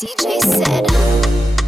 DJ said.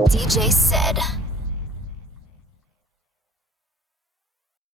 DJ said.